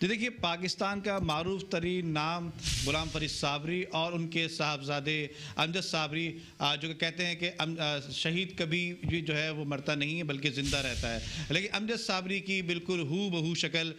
देखिए, पाकिस्तान का मरूफ तरीन नाम गुलाम फरीद साबरी और उनके साहबजादे अमजद साबरी जो कहते हैं कि शहीद कभी भी जो है वो मरता नहीं है, बल्कि ज़िंदा रहता है। लेकिन अमजद साबरी की बिल्कुल हु बहू शक्ल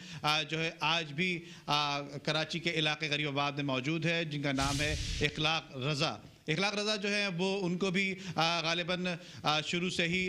जो है आज भी कराची के इलाके गरीबाबाद में मौजूद है, जिनका नाम है इखलाक रज़ा। इखलाक रज़ा जो है, वो उनको भी गालिबा शुरू से ही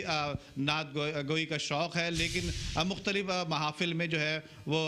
नात गोई का शौक़ है, लेकिन मुख्तलिफ़ महाफिल में जो है, वो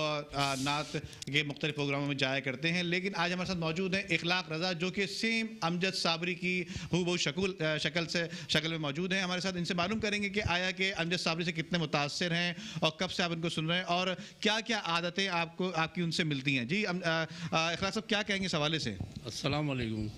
नात के मुख्तलिफ़ प्रोग्रामों में जाया करते हैं। लेकिन आज हमारे साथ मौजूद हैं इखलाक रज़ा, जो कि सेम अमजद साबरी की हु शकुल शक्ल से, शक्ल में मौजूद हैं। हमारे साथ इनसे मालूम करेंगे कि आया कि अमजद साबरी से कितने मुतासर हैं और कब से आप इनको सुन रहे हैं और क्या क्या आदतें आपको, आपकी उनसे मिलती हैं। जी इखलाक साहब, क्या कहेंगे इस हवाले से? अस्सलाम वालेकुम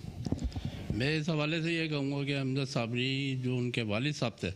मैं इस हवाले से ये कहूँगा कि अमजद साबरी जो उनके वालिद साहब थे,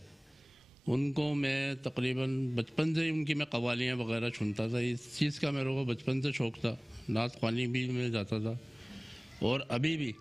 उनको मैं तकरीबन बचपन से ही उनकी मैं कवालियाँ वगैरह सुनता था। इस चीज़ का मेरे को बचपन से शौक़ था। नात खानी भी में जाता था। और अभी भी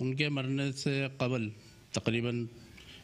उनके मरने से कबल तकरीबन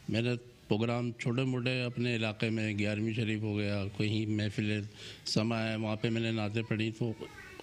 मेरे प्रोग्राम छोटे मोटे अपने इलाके में ग्यारहवीं शरीफ हो गया, कहीं महफिल समा है वहाँ पे मैंने नातें पढ़ी तो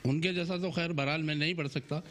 उनके जैसा तो खैर बहरहाल मैं नहीं पढ़ सकता,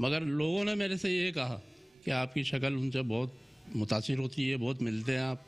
मगर लोगों ने मेरे से ये कहा कि आपकी शक्ल उनसे बहुत मुतासर होती है, बहुत मिलते हैं आप।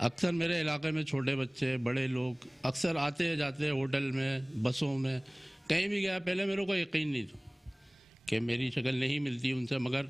अक्सर मेरे इलाके में छोटे बच्चे, बड़े लोग अक्सर आते जाते होटल में, बसों में, कहीं भी गया पहले मेरे को यकीन नहीं था कि मेरी शक्ल नहीं मिलती उनसे, मगर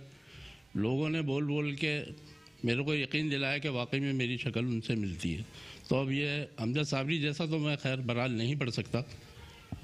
लोगों ने बोल बोल के मेरे को यकीन दिलाया कि वाकई में मेरी शक्ल उनसे मिलती है। तो अब ये अमजद साबरी जैसा तो मैं खैर बहरहाल नहीं पढ़ सकता,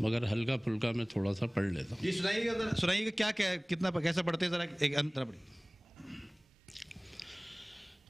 मगर हल्का फुल्का मैं थोड़ा सा पढ़ लेता हूँ। सुनाइएगा सुनाइएगा क्या क्या कितना, कैसे पढ़ते हैं, ज़रा एक अंतर पढ़िए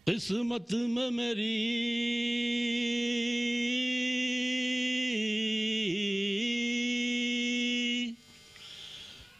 किस्मत में मेरी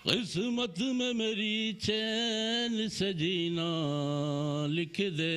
किस्मत में मेरी चैन से जीना लिख दे।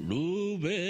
डूबे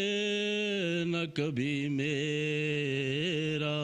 न कभी मेरा,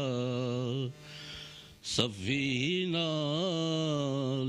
सफीना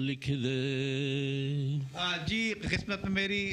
लिख दे। किस्मत में मेरी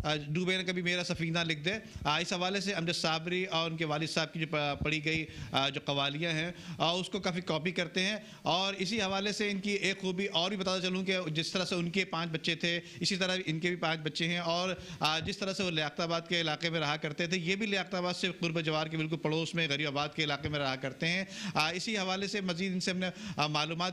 डूबे ने कभी मेरा सफ़ीना लिख दे। इस हवाले से अमजद साबरी और उनके वालिद साहब की जो पढ़ी गई जो कवालियाँ हैं उसको काफ़ी कॉपी करते हैं। और इसी हवाले से इनकी एक खूबी और भी बताता चलूँ कि जिस तरह से उनके पाँच बच्चे थे, इसी तरह इनके भी पाँच बच्चे हैं। और जिस तरह से वो लियाताबाद के इलाके में रहा करते थे, ये भी लियाताबाद से कुर्ब जवार के बिल्कुल पड़ोस में गरीबाबाद के इलाके में रहा करते हैं। इसी हवाले से मजीद इनसे हमने मालूम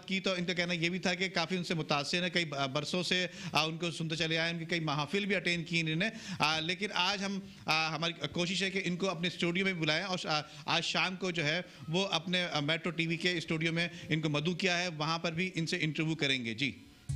की तो इनका कहना ये भी था कि काफ़ी उनसे मुतासर है, कई बरसों से उनको सुनते चले आए उनकी कई महाफिल भी अटेंड की इन्होंने लेकिन आज हम आ, हमारी कोशिश है कि इनको अपने स्टूडियो में बुलाएँ और आ, आज शाम को जो है वो अपने मेट्रो टीवी के स्टूडियो में इनको मधु किया है। वहाँ पर भी इनसे इंटरव्यू करेंगे। जी।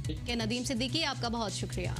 ठीक है नदीम सिद्दीकी आपका बहुत शुक्रिया।